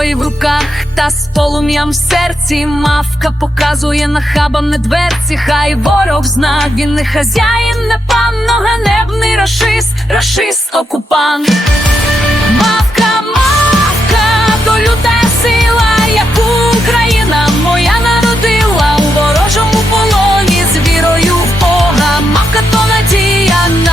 зброї в руках, та з полум'ям в серці мавка показує нахабам не дверці, хай ворог зна, він не хазяїн, не пан, но ганебний рашист, рашист окупант.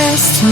Честь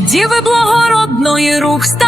діви благородної рух став.